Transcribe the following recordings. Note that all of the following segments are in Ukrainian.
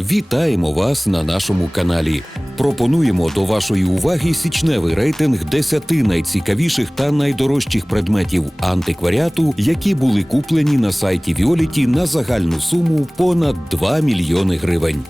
Вітаємо вас на нашому каналі. Пропонуємо до вашої уваги січневий рейтинг 10 найцікавіших та найдорожчих предметів антикваріату, які були куплені на сайті Віоліті на загальну суму понад 2 мільйони гривень.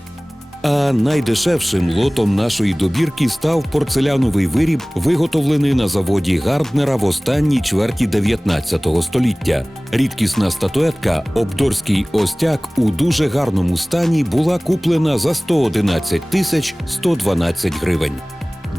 А найдешевшим лотом нашої добірки став порцеляновий виріб, виготовлений на заводі Гарднера в останній чверті 19 століття. Рідкісна статуетка Обдорський остяк у дуже гарному стані була куплена за 111 тисяч 112 гривень.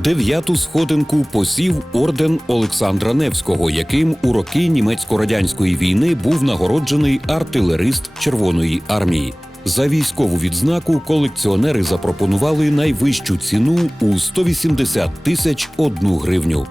Дев'яту сходинку посів орден Олександра Невського, яким у роки німецько-радянської війни був нагороджений артилерист Червоної армії. За військову відзнаку колекціонери запропонували найвищу ціну у 180 тисяч одну гривню.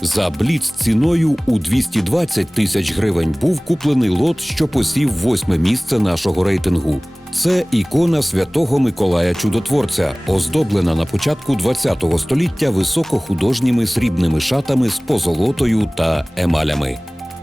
За бліц ціною у 220 тисяч гривень був куплений лот, що посів восьме місце нашого рейтингу. Це ікона святого Миколая Чудотворця, оздоблена на початку ХХ століття високохудожніми срібними шатами з позолотою та емалями.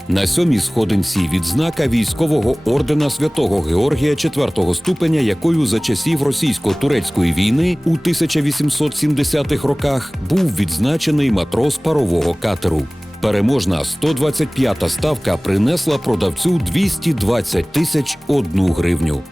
На сьомій сходинці відзнака військового ордена святого Георгія четвертого ступеня, якою за часів російсько-турецької війни у 1870-х роках був відзначений матрос парового катеру. Переможна 125-та ставка принесла продавцю 220 тисяч одну гривню.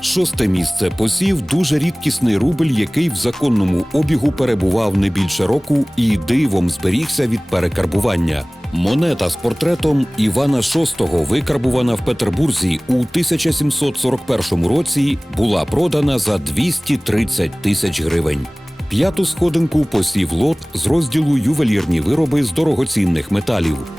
Шосте місце посів дуже рідкісний рубль, який в законному обігу перебував не більше року і дивом зберігся від перекарбування. Монета з портретом Івана VI, викарбувана в Петербурзі у 1741 році, була продана за 230 тисяч гривень. П'яту сходинку посів лот з розділу ювелірні вироби з дорогоцінних металів.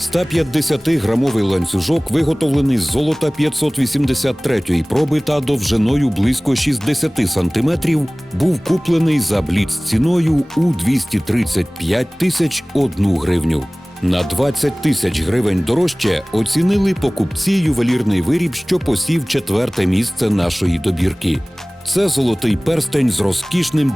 150-грамовий ланцюжок, виготовлений з золота 583-ї проби та довжиною близько 60 сантиметрів, був куплений за бліц ціною у 235 тисяч одну гривню. На 20 тисяч гривень дорожче оцінили покупці ювелірний виріб, що посів четверте місце нашої добірки. Це золотий перстень з розкішним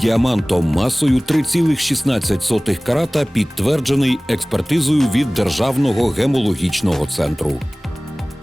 діамантом масою 3,16 карата, підтверджений експертизою від Державного гемологічного центру.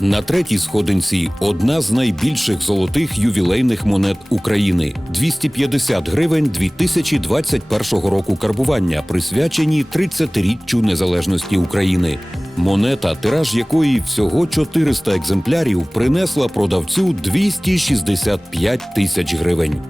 На третій сходинці одна з найбільших золотих ювілейних монет України 250 гривень 2021 року карбування, присвячені 30-річчю незалежності України. Монета, тираж якої всього 400 екземплярів, принесла продавцю 265 тисяч гривень.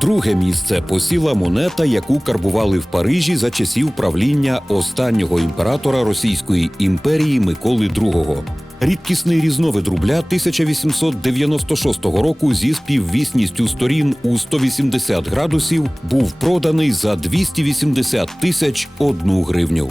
Друге місце посіла монета, яку карбували в Парижі за часів правління останнього імператора Російської імперії Миколи II. Рідкісний різновид рубля 1896 року зі співвісністю сторін у 180 градусів був проданий за 280 тисяч одну гривню.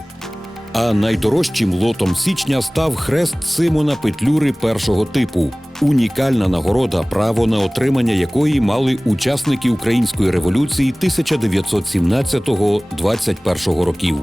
А найдорожчим лотом січня став хрест Симона Петлюри першого типу. Унікальна нагорода, право на отримання якої мали учасники української революції 1917-21 років.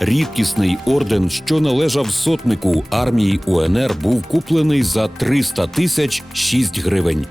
Рідкісний орден, що належав сотнику армії УНР, був куплений за 300 тисяч 6 гривень.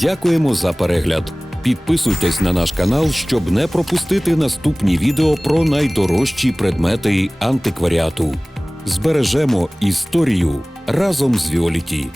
Дякуємо за перегляд. Підписуйтесь на наш канал, щоб не пропустити наступні відео про найдорожчі предмети антикваріату. Збережемо історію разом з Віоліті.